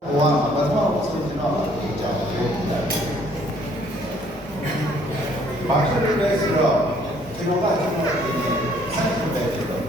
ဘဝမှာဘာမှဆိုကျွန်တော်အကြောင်းပြောပြတယ်။ဘာဖြစ်လို့လဲဆိုတော့ကျွန်တော်ကကျွန်တော်ဒီစမ်းကြည့်ပဲဖြစ်တော့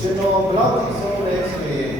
ကျွန်တော်ဘလောက်ထိဆုံးလဲဆိုရင်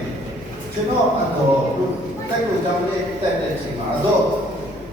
ကျွန်တော်အတော်တိုက်ကိုကြောင်းလေးတက်တဲ့အချိန်မှာအတော့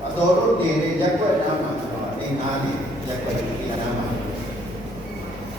အတော်တို့နေတဲ့ရက်ွက်နားမှာကျွန်တော်အင်းအားနေရက်ွက်ဒီနားမှာ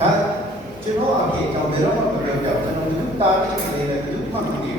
ဟာကျွန်တော်အပြေကြောင့်ဘယ်တော့မှမပြောပြဘူးကျွန်တော်တို့တားနေတယ်ဘယ်သူမှမသိဘူး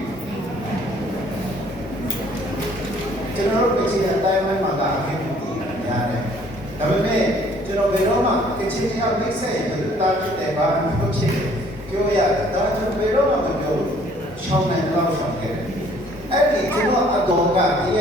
ကျွန်တော်တို့ပြည်စီအတိုင်းပိုင်းမှာကအဖြစ်ဖြစ်ပြီးများတယ်။ဒါပေမဲ့ကျွန်တော်ဘယ်တော့မှကချင်ကမိတ်ဆက်ရင်ဘယ်လိုတာဖြစ်တယ်ဘာလို့ဖြစ်တယ်ပြောရတယ်။ဒါကျွန်တော်ဘယ်တော့မှမပြောဘူး။ရှောင်းနိုင်တော့ရှောင်းခဲ့တယ်။အဲ့ဒီကျွန်တော်အတော်ကတည်းက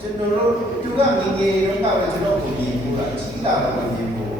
ကျွန်တော်တို့သူကငငယ်တုန်းကပဲကျွန်တော်ကိုမြင်ဘူးလားအကြီးလာတော့မမြင်ဘူး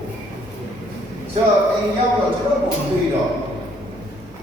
။ဆိုတော့အိမ်ရောက်တော့ကျွန်တော်ပုံတွေ့တော့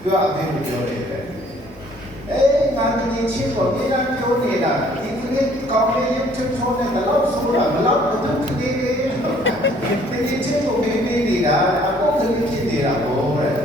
သူကအဖေကိုပြောတယ်ပဲ။အေးငါတကယ်ချင်းကိုဒီလားပြောနေတာဒီကလေးကောင်းလေးရုပ်ချုပ်ချုံးတဲ့တော့ဆိုတာမလို့တော့တကယ်လေးတကယ်ချင်းကိုမေးမေးနေတာအခုတကယ်ဖြစ်နေတာဘောတဲ့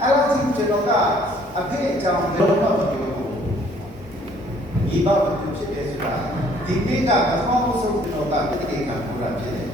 အဲ့ဒါကြီးကျွန်တော်ကအဖေအကြောင်းလုံးဝမပြောဘူးဒီဘာဖြစ်ဖြစ်လဲဆိုတာဒီနေ့ကပထမဆုံးကျွန်တော်ကတကယ်ကပူတာဖြစ်တယ်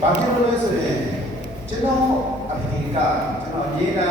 ဘာဖြစ်လို့လဲဆိုရင်ကျွန်တော်အဖေကကျွန်တော်ရေးတာ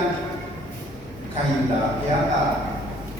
ခံယူတာဘုရားက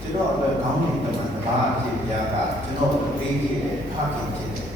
ကျွန်တော်အတွက်ခေါင်းကြီးတမန်တပါးအဖြစ်ဘုရားကကျွန်တော်ကိုပေး ခဲ့တဲ့ဖခင်ဖြစ်တယ်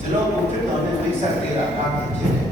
ကျွန်တော်ကိုဖြစ်တော်တဲ့မိတ်ဆက်တွေကဖခင်ဖြစ်တယ်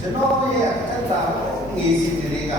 ကျွန်တော်ရဲ့အတ္တကိုငေးစီတွေက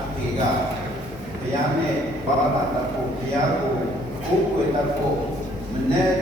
အဖေကဘုရားနဲ့ဘာသာတဖို့ဘုရားကိုကိုယ်ကိုယ်တဖို့မနဲ့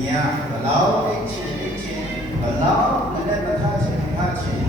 ညာဘလောက်အချင်းချင်းဘလောက်မနဲ့မထားချင်းထားချင်း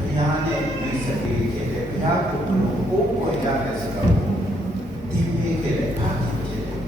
ဘုရားနဲ့မိတ်ဆက်ပေးခဲ့တယ်ဘုရားကိုဘလို့ကိုးကွယ်ရတယ်ဆိုတော့ဒီပေးခဲ့တဲ့အားဖြင့်ဖြစ်တယ်။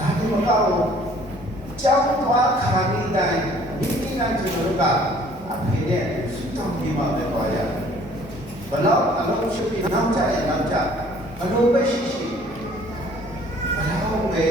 ဒါဒီမှာတော့ကြောင်းသွားခါနေတိုင်းဒီကိစ္စကျွန်တော်တို့ကအဖေနဲ့စုတောင်းပြီးမှပဲသွားရတယ်။ဘလောက်အလုံးရှိပြီးနောက်ကြရင်နောက်ကြဘလို့ပဲရှိရှိဘလောက်ပဲ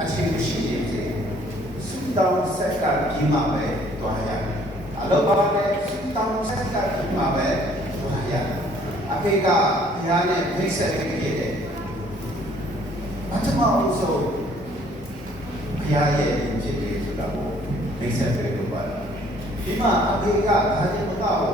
အချင်းရှိနေစေစုတောင်းဆက်ကပြီးမှပဲသွားရတယ်။အလောပါနဲ့တောင်းဆက်ကဒီမှာပဲဟောရအဖေကဘုရားနဲ့ဖိတ်ဆက်ပေးခဲ့တ ယ်။ဘာမှမဟုတ်ဆိုဘုရားရဲ့ဖြစ်တယ်ဆိုတာကိုဖိတ်ဆက်ပေးလို့ပါလား။ဒီမှာအဖေကဘာလို့မကောက်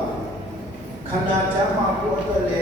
ခန္ဓာချမ်းမှာကိုအတွက်လေ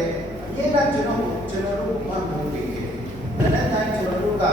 အရင်ကကျွန်တော်ကျွန်တော်တို့မှမဟုတ်ခဲ့တယ်။ဒါနဲ့တိုင်းကျွန်တော်တို့က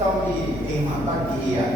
တောင်းပြီးအိမ်မှာပတ်ပြီးရတယ်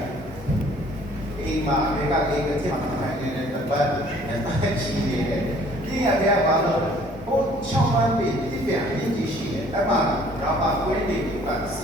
။အိမ်မှာအမေကလေကတိမှာထိုင်နေတဲ့တပတ်နဲ့တိုင်းရှိနေတယ်။ဒီရတဲ့ဘာလို့ဟိုချောင်းပန်းပြီးဒီပြန်ရင်းကြီးရှိတယ်။အဲ့မှာတော့ပါကွင်းတွေကစစ်တစ်စစ်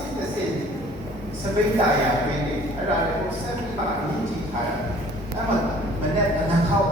စပိတ်တာရကွင်းတွေအဲ့ဒါလည်းဟိုဆက်ပြီးပါရင်းကြီးထားတာ။အဲ့မှာမနေ့ကနှခေါက်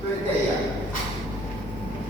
တွေ့တဲ့ရ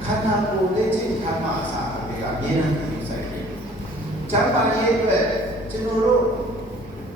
ခန္ဓာကိုယ်လက်ချင်းထားမှအစားအပေကအမြဲတမ်းပြုဆိုင်တယ်။ကျမ်းပါရဲ့အတွက်ကျွန်တော်တို့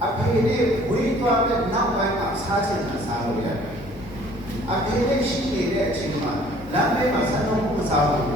အဖေလေးဝေးသွားတဲ့နောက်ပိုင်းမှာစားချင်တာစားလို့ရတယ်။အဖေလေးရှိနေတဲ့အချိန်မှာလမ်းဘေးမှာဆန်းတော့မစားဘူး။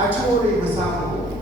အချိုးတွေမစားဘူး။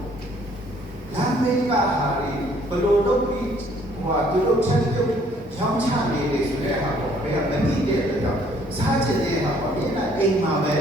လမ်းဘေးကဟာတွေ ဘလို့လုပ်ပြီးဟိုဟာသူတို့ချက်ပြုတ်ရောင်းချနေတယ်ဆိုတဲ့ဟာပေါ့။ဘယ်ကမသိတဲ့အတွက်ကြောင့်စားချင်တဲ့ဟာပေါ့။ဒီကအိမ်မှာပဲ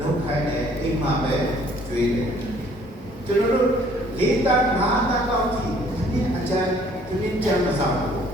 လုပ်ခိုင်းတယ်အိမ်မှာပဲကျွေးတယ်။ကျွန်တော်တို့လေးတန်းငါးတန်းလောက်ကြည့်ဒီအကြမ်းဒီနေ့ကြမ်းမစားဘူး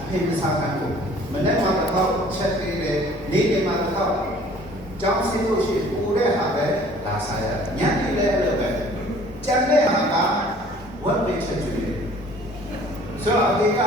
အဖေမစားဘူးမနေ့ကတော့ချက်ပေးတယ်နေ့ကမှတော့ကြောင်းစစ်လို့ရှိရင်ပူတဲ့ဟာပဲလာစားရညနေလည်းအဲ့လိုပဲကြမ်းတဲ့ဟာကဝက်ပေးချက်ကျွေးတယ် ဆိုတော့အဖေက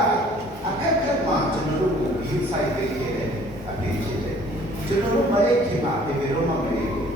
အဖက်ဖက်မှာကျွန်တော်တို့ကိုယူဆိုင်ပေးခဲ့တယ်အဖေဖြစ်တယ်ကျွန်တော်တို့မအိတ်ခင်မှာအဖေဘယ်တော့မှမအိတ်ဘူး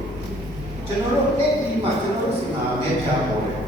ကျွန်တော်တို့အိတ်ဒီမှာကျွန်တော်တို့စီမှာအမဲဖြာပေါ်တယ်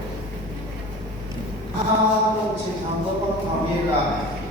အားလုံးချစ်ဆောင်တော့ထောင်ရက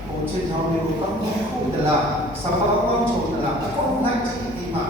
ဟိုချစ်ဆောင်မျိုးကောင်းကောင်းဟုတ်တလားစပါးကောင်းချုံတလားအကုန်လိုက်ကြည့်ဒီမှာ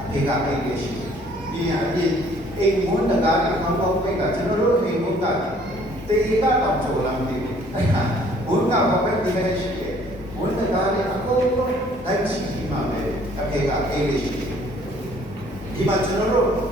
အဖေကအိတ်ရရှိဒီအပြင်အိမ်မွန်းတကားကကောင်းကောင်းပိတ်တာကျွန်တော်တို့အိမ်မွန်းကတေကတော့ချိုလာမသိဘူးအဲ့ဒါ ဘုန်းကဘာပဲဒီမဲ့ရှိတယ်ဘုန်းတကားလည်းအကုန်လုံးလိုက်ကြည့်ဒီမှာပဲအဖေကအိတ်ရရှိဒီမှာကျွန်တော်တို့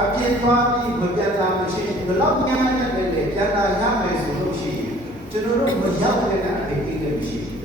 အပြင်းသွားပြီးမပြန်လာမရှိရင်ဘယ်လောက်များများနဲ့လေပြန်လာရမယ်ဆိုလို့ရှိရင်ကျွန်တော်တို့မရောက်တဲ့အတိတ်တွေမရှိဘူး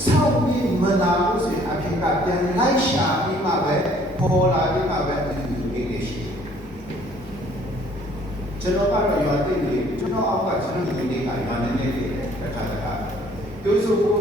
။ဆောက်ပြီးမလာလို့ဆိုရင်ကပြန်လိုက်ရှာပြီးမှပဲပေါ်လာပြီးမှပဲဒီလိုလေးတွေရှိတယ် ကျွန်တော်ကတော့ရွာတိတ်နေကျွန်တော်အောက်ကကျွန်တော်ညီလေးကရွာနေနေတယ်တစ်ခါတစ်ခါသူဆိုကို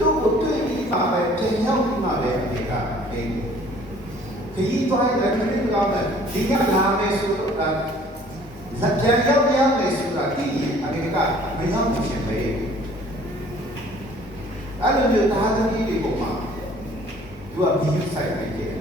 တို့ကိုတွေ့ပြီးမှပဲပြန်ရောက်ပြီးမှပဲဒီကအေးခရီးသွားရင်လည်းဒီကောင်းတယ်ဒီကလာမယ်ဆိုတော့လက်ပြန်ရောက်ရမယ်ဆိုတာတည်ရင်အမေကမရောက်ချင်ပဲအဲ့လိုမျိုးသားသမီးတွေပေါ်မှာသူကဘီယူဆိုင်နေတယ်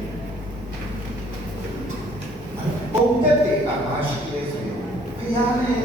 ပုံတက်တွေ ကမရှိရဲဆိုရင်ဖျားနဲ့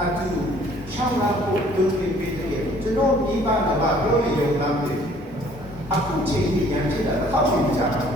အတူရှောင်းလာဖို့ဒုတိယပြည်တယ်ကျွန်တော်ဒီပါတော့ပြောရရုံလားမသိဘူးအခုချိန်ကြီးရန်ဖြစ်တာတော့မှမကြဘူး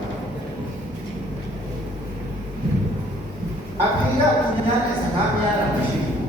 အဖေကသူများနဲ့စကားများတာမရှိဘူး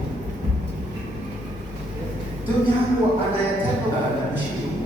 သူများကိုအနာတက်တော့တာလည်းမရှိဘူး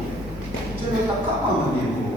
ကျွန်တော်ကကောက်မှမမြင်ဘူး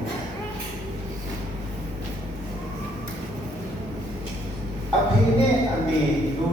အဖေနဲ့အမေ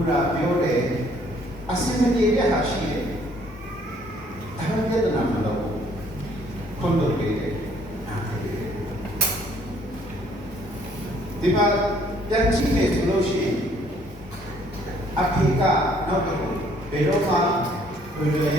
လူရာပြောတယ်အစင်မပြေတဲ့ဟာရှိတယ်ဒါမှပြဿနာမလို့ခွန်လို့ပြေတယ်ဒီမှာပြန်ကြည့်နေဆိုလို့ရှိရင်အဖေကနောက်တော့ဘယ်တော့မှဘယ်လိုလဲ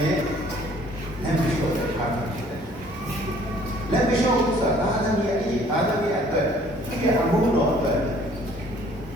လက်မရှိတော့တဲ့ခါဖြစ်တယ်လက်မရှိတော့ဆိုတာအာဒမီရဲ့အရေးအာဒမီရဲ့အတွက်ဒီအမှုတော်အတွက်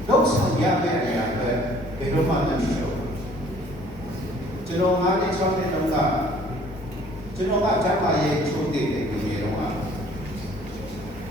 လောက်ဆောင်ရမယ့်အရာအတွက် ဘယ်တော့မှလက်မရှိတော့ကျွန်တော်ငါးနှစ်၆နှစ်တုန်းကကျွန်တော်ကကျမ်းမာရေးချိုးတည်တယ်ဒီနေ့တော့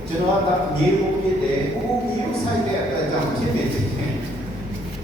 ကျွန်တော်ကမြေပုံဖြစ်တယ်ဟိုမျိုးဆိုင်တဲ့အတွက်ကြောင့်ဖြစ်နေတယ်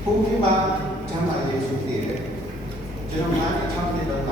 ဘုံဒီမှာကျမ်းမာရေးချိုးတည်တယ်ကျွန်တော်ငါးနှစ်၆နှစ်တုန်းက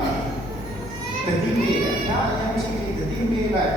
တတိမေးတယ်ဒါအရင်ရှိတတိမေးလိုက်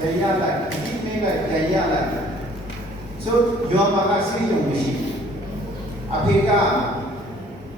တရားလိုက်တတိမေးလိုက်တရားလိုက်ဆိုယောမကစိတ်ယုံမရှိ အဖေက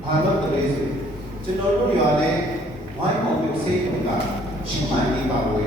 ဘာလို့တလဲဆိုကျွန်တော်တို့ရွာလဲဝိုင်းမောင်မျိုးစိတ်ယုံကရှိမှန်နေပါဝဲ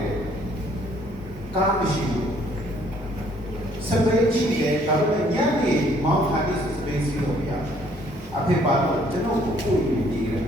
ကားမရှိဘူးစပယ်ရှိတယ်ဒါပေမဲ့ညနေမောင်းခါဒီစပယ်စီလို့ရအဖေပါတော့ကျွန်တော်ကိုပို့ယူနေတယ်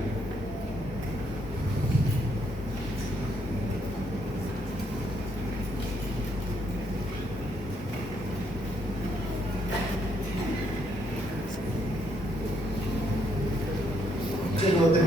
ကျွန်တော်တ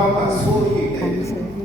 တိပိသောကဆိုရည်တယ်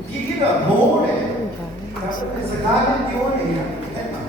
ဒီကမိုးတယ်ဒါပေမဲ့စကားနဲ့ပြောနေရတယ်မှာ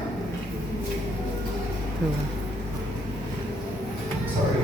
sorry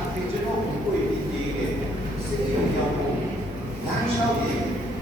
အဖေကျွန်တော်ကိုကိုယ်ဒီဒီစေရုံရောက်ဖို့လမ်းလျှောက်ပြီး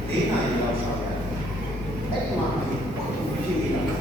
၄နာရီလောက်လျှောက်ရတယ်အဲ့ဒီမှာဒီကိုကြည့်နေတာ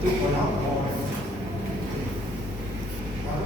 ဒီကတော့ဒါပေ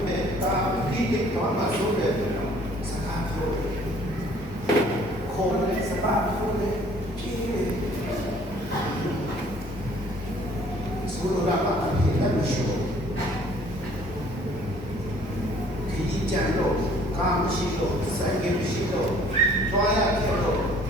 မဲ့ဒါဒီကတော့မဆိုးတယ်နော်စကားပြောတယ်ခေါ်တယ်စကားပြောတယ်ကြည့်တယ် solo la pata che è la show che gli giallo camshito sangue uscito toia che lo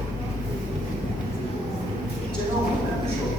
c'è no la show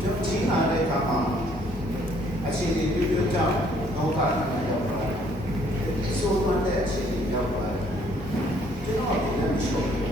già ci ha le capa a ci di più più già non fa la solo quando è ci di già qua c'è no la show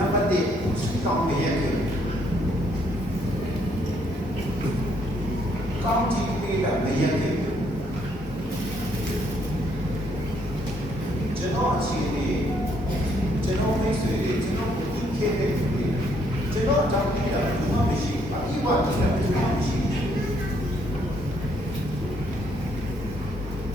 နံပါတ်1ကောင်းနေရဲ့ ကောင်းကြည့်ပေးတာမရက်ခဲ့ကျွန်တော်အခြေအနေကျွန်တော်မိတ်ဆွေတွေကျွန်တော်ကိုကြည့်ခဲ့တဲ့သူတွေကျွန်တော်တောင်းနေတာဘူးမှမရှိဘူးအပြည့်အဝတည်းဘူးမှမရှိဘူး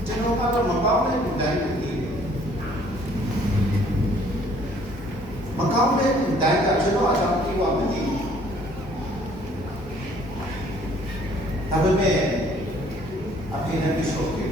ကျွန်တော်ကတော့မပေါင်းတဲ့လူတိုင်းကိုကြည့်တယ်မကောင်းတဲ့တိုင်းကကျွန်တော်အကြောင်းပြေဝမသိဘူး ဒါပေမဲ့အဖေနဲ့ပြီးဆိုခဲ့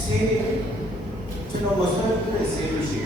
စေကျွန်တော်မဆွဲတဲ့စေလို့ရှိ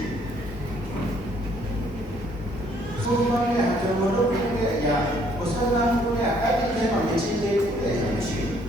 ဆိုတော့လည်းကျွန်တော်တို့ပြတဲ့အရာမဆွဲလာဘူးလေအဲ့ဒီထဲမှာမချင်းသေးဘူးလေမရှိဘူး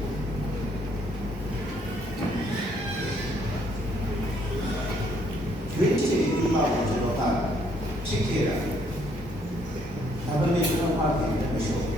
ရွေးချယ်ပြီးမှကျွန်တော်ကဖြစ်ခဲ့တာဒါပေမဲ့ကျွန်တော်မှပြင်မရှိဘူး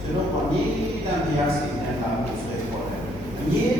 ကျွန်တော်ကမြေတမ်းပြရစ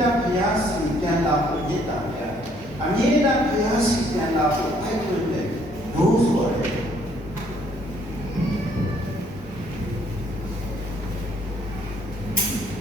တမ်းဘုရားစီပြန်လာဖို့မေတ္တာပြအ မြဲတမ်းဘုရားစီပြန်လာဖို့ဖိုက်ခွင့်တယ်ဘိုးဆိုရတယ်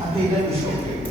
အပေလည်းမရှိဘူး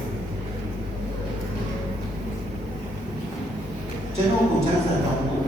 ကျွန်တော်ကိုချမ်းသာတော့ဘူး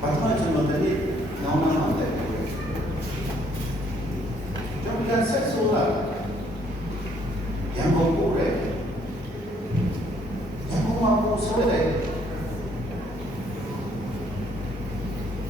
ဘာမှကျွန်တော်တည်းနောင်နာမှတဲ့ကျွန်တော်ကဆက်ဆိုလာရန်ကုန်ကိုရဲရန်ကုန်မှာပို့ဆိုတယ်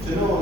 ကျွန်တော်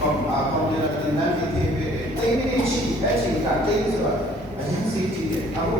ကောင်းအကောင်းရတဲ့နာမည်တွေပဲတိတ်နေရှိအဲ့ဒီကတိတ်ဆိုတာအရင်စီကြည့်တယ်အခု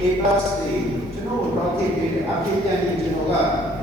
A plus တွေကျွန်တော်တို့တိတ်နေတယ်အဖေပြန်ရင်ကျွန်တော်က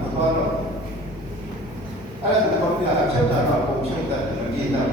မသွားတော့အဲ့ဒါတော့ပြတာဖြတ်တာတော့ပုံဖြတ်တာမပြေတော့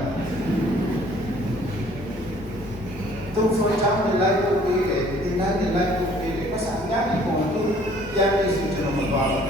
သူဖော်ချမ်းလိုက်လို့ပြေးတယ်ဒီနေ့လည်းလိုက်လို့ပြေးတယ်ပတ်စံများနေပုံသူပြန်ပြီးစီကျွန်တော်မသွားတော့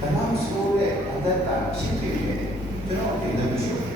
ဒါမှမဟုတ်တဲ့အသက်တာဖြစ်ဖြစ်တယ်ကျွန်တော်ဒီလည်းမရှိဘူး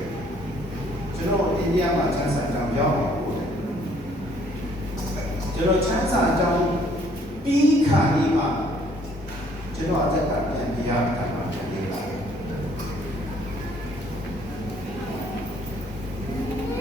ကျွန်တော်အိန္ဒိယမှာချမ်းသာကြောင်ရောက်အောင်ပို့တယ်ကျွန်တော်ချမ်းသာကြောင်ပြီးခါนี้မှာကျွန်တော်အသက်ကပြန်ပြရတာမှာပြန်နေလာတယ်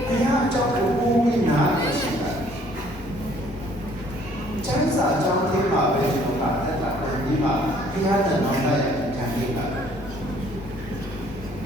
ဘုရားအကြောင်းကိုပို့ပြီးနားလို့ရှိတာချမ်းသာကြောင်သေးမှာပဲကျွန်တော်ကအသက်ကပြန်ပြီးမှဘုရားတဲ့နောက်လိုက်ပြန်နေလာတယ်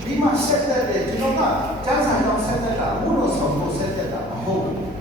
ဒီမှာဆက်တဲ့ကျွန်တော်ကကျန်းစာကြောင့်ဆက်တဲ့တာဘုလို့ဆောင်ဖို့ဆက်တဲ့တာမဟုတ်ဘူး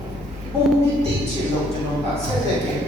ပုံမီတိချင်လို့ကျွန်တော်ကဆက်တဲ့ခဲ့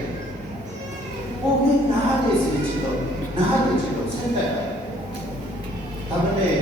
ပုံမီနားလေးစီချင်လို့နားလေးချင်လို့ဆက်တဲ့ဒါပေမဲ့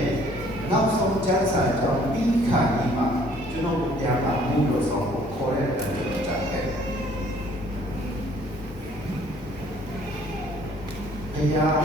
နောက်ဆုံးကျန်းစာကြောင့်ပြီးခါဒီမှာကျွန်တော်တို့တရားကဘုလို့ဆောင်ဖို့ခေါ်တဲ့အတွက်ကျွန်တော်ကြားခဲ့ ဘုရား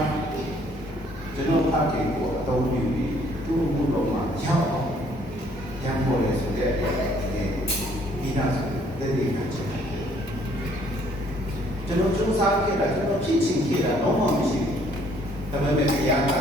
ကျွန်တော်ဖတ်ကြည့်ကိုအသုံးပြုပြီးသူ့ဘုတော်မှာရောက်အောင်ရံပေါ်လေဆိုတဲ့ဒီနာဆိုတဲ့ဒီနာချက်ကျွန်တော်စူးစမ်းခဲ့တာကျွန်တော်ဖြစ်ချင်ခဲ့တာတော့မရှိဘူးဒါပေမဲ့ဘုရားက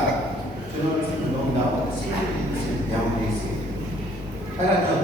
ကျွန်တော်ဒီလုံးတော့စိတ်ကြီးစိတ်ကြောင်းလေးစီအဲ့ဒါတော့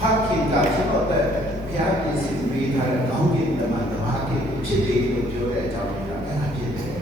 ဖခင်ကကျွန်တော်တဲ့ဘုရားပြင်ဆင်ပေးထားတဲ့ကောင်းကင်တမန်တော်ဟာဖြစ်တယ်လို့ပြောတဲ့အကြောင်းကအဲ့ဒါဖြစ်တယ်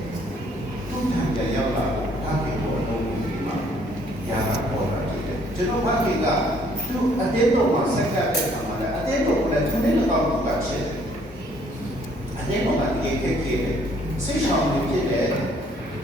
သူ့ထံကျရောက်လာဖခင်ကိုအလုံးပြီးမှ ရတာပေါ်လာတယ် ကျွန်တော်ဘာကိကသူအတင်းတော်မှာဆက်ကပ်တဲ့အခါမှာလည်းအတင်းတော်ကလည်းသူနဲ့တော့ကချက်အတင်းတော်ကတကယ်ခဲ့ခဲ့တယ်စိတ်ဆောင်နေဖြစ်တယ်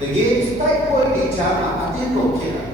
တကယ်တိုက်ပွဲတွေချာမှာအတင်းတော်ဖြစ်တာ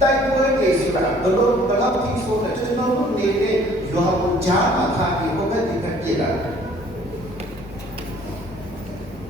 တိုက်ပွဲတွေဆိုတာဘလို့ဘလို့ဖြစ်ဆိုတာကျွန်တော်တို့နေတဲ့ရွာကိုဂျာမှာခါပြီးဘုဘက်ဒီကပြစ်လာ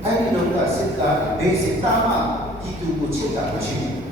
အဲ့ဒီတော့ကစစ်သားဘေးစစ်သားမှာဒီသူကိုချစ်တာမရှိဘူး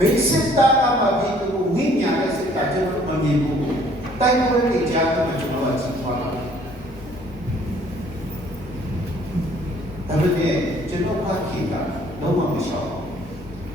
ဘယ်စစ်သားကမှဒီလိုဝိညာဉ်နဲ့စစ်သားကျွန်တော်မမြင်ဘူးတိုက်ပွဲတွေကြားမှာကျွန်တော်ကကြည့်သွားတာဒါပေမဲ့ကျွန်တော်ဖတ်ခင်ကလုံးဝမရှောင်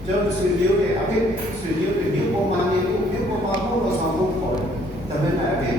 ကျွန်တော်ဆွေမျိုးတွေအဖေဆွေမျိုးတွေမြို့ပေါ်မှာနေလို့မြို့ပေါ်မှာဘောလို့ဆောင်ဖို့ခေါ်တယ်ဒါပေမဲ့အဖေ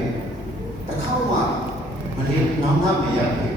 တစ်ခေါက်မှမလေးနောင်မမရဘူး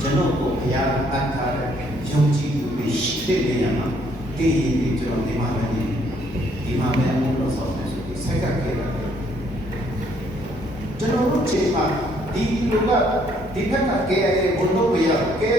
ကျွန်တော်ကိုဘုရားအပ်ထားတဲ့ယုံကြည်သူတွေရှိတဲ့နေရာမှာ တည်ရင်ဒီကျွန်တော်ဒီမှာပဲနေဒီမှာပဲအမှုလို့ဆောက်နေဆိုဒီဆက်ကခဲ့တာကျွန်တော်တို့ချိန်မှာဒီလူကဒီဘက်ကကဲရဲဘုံတို့ရကဲ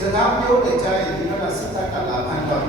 စကားပြောတဲ့ကြားရင်ဒီဘက်ကစစ်တပ်ကလာဖမ်းတော့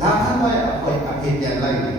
လာဖမ်းတော့အဖေအဖေပြန်လိုက်တယ်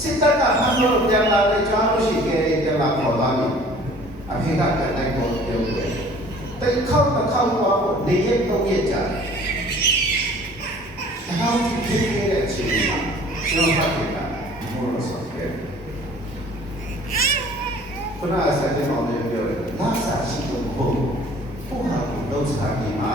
စစ်တပ်ကဖမ်းတော့ပြန်လာလေကြားလို့ရှိခဲ့ပြန်လာခေါ်သွားပြီအဖေကပြန်လိုက်တော့ပြောတယ်တိတ်ခောက်တစ်ခေါက်တော့နေရက်တော့ရက် ကြာတယ် how to take care of children. No happy more so care. ခုနကဆက်တဲ့မောင်လေးပြောတယ်လာစာရှိလို့ဘုံဘုဟာကိုလောက်စားပြီးမှ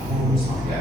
အမှုဆောင်ရ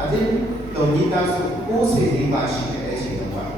အတင်းတော်ကြီးသားစုကိုးစီနေပါရှိတဲ့အချိန်တော့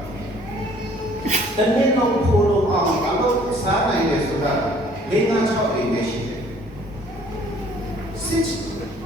တနေ့တော့ဖိုးလို့အောင်ကတော့စားနိုင်တယ်ဆိုတာလေးငါး၆အိမ်ပဲရှိတယ် six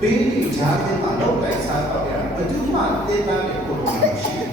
ဘေးဒီဂျာတဲ့မှာလောက်လိုက်စားတော့ရဘယ်သူမှတင်းသားတဲ့ကိုယ်တော်မရှိဘူး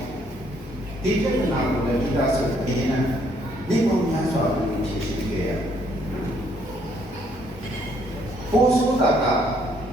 ဒီပြဿနာကိုလည်းဒီသားစုအရင်ကနေပုံများစွာကိုဖြေရှင်းခဲ့ရပိုးဆိုတာက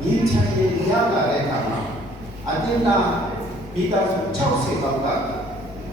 ညီချင်ရင်ရလာတဲ့အခါမှာအတင်းနာဒီသားစု60လောက်က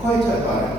ခွဲထွက်သွားတယ်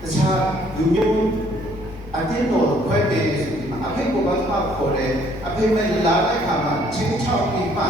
တခြားလူမျိုးအတင်းတော်ခွဲတယ်ဆိုပြီးမှအဖေကဘာမှခေါ်တယ်အဖေမဲ့လာတဲ့ခါမှာချင်းချောက်ပြီးမှ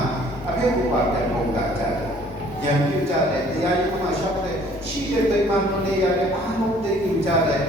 အဖေကဘာတဲ့ပုံကကြတယ်ရံပြကြတယ်တရားရုံးမှာရှောက်တယ်ရှိတဲ့တိ မ်မှမနေရတဲ့အားလုံးသိကြကြတယ်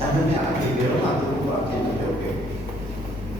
ဒါပေမဲ့အဖေဘယ်တော့မှသူ့ဘာဖြစ်လို့ပြောခဲ့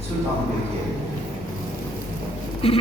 ဆွတောင်းပေးခဲ့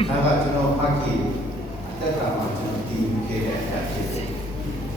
ဒါကကျွန်တော်ဖတ်ကြည့်တက်တာမှကျွန်တော်ဒီခဲ့တဲ့အရာဖြစ်တယ်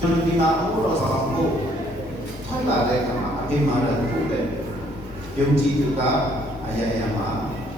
ကျွန်တော်ဒီမှာအမှုတော်ဆောင်ဖို့ထွက်လာတဲ့အခါမှာအဖေမှာတော့သူ့ပဲယုံကြည်သူကအရာရာမှာ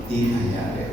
တည်ခံရတယ်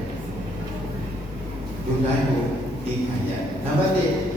လူတိုင်းကိုတည်ခံရတယ်နံပါတ်1အဲ့ဒါ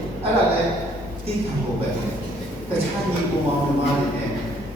လည်းတည်ခံဖို့ပဲတခြားညီကောင်မောင်နှမတွေနဲ့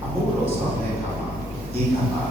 အမှုတော်ဆောင်တဲ့အခါမှာတည်ခံပါ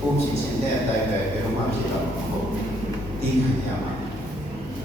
ဘုံဖြစ်ခြင်းတဲ့အတိုင်းပဲဘယ်တော့မှဖြစ်တော့မဟုတ်ဘူးတည်ခံရမှာ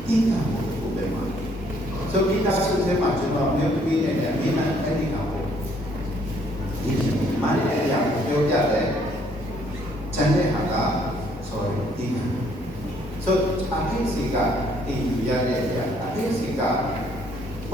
တည်ခံဖို့ကိုပဲမှာဆိုပြီးသားဆိုတဲ့မှာကျွန်တော်မျိုးပြီးနေတယ်အမိမအဲ့ဒီကောင်ကိုဒီမာရီယာပြောပြတယ် ကျန်တဲ့ဟာက sorry ဒီကဆိုအဖေစီကအင်ယူရတဲ့အရာအဖေစီက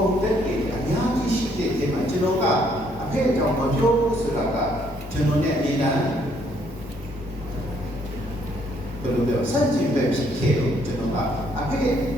ပုံသက်တွေအများကြီးရှိတဲ့ဒီမှာကျွန်တော်ကအဖေကြောင့်မပြောဘူးဆိုတာကကျွန်တော်နဲ့အမြဲတမ်းဘယ်လိုပြောစัจจิပဲဖြစ်ခဲ့လို့ကျွန်တော်ကအဖေ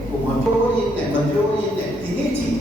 ကိုမပြောရင်းနဲ့မပြောရင်းနဲ့ဒီနေ့ကြည့်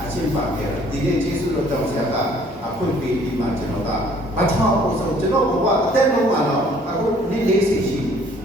အချင်းပါခဲ့တယ်ဒီနေ့ကျေးဇူးတော်တောင်းဆရာကအခွင့်ပေးပြီးမှကျွန်တော်ကပထမအဆုံးကျွန်တော်ဘဝအသက်လုံးမှာတော့အခုနေ့လေးစီရှိ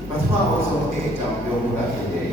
ပထမအဆုံးအဲ့အကြောင်းပြောလို့ရဖြစ်တယ်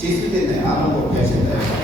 ကျေးဇူးတင်တဲ့အားလုံးကိုပြည့်စုံတယ်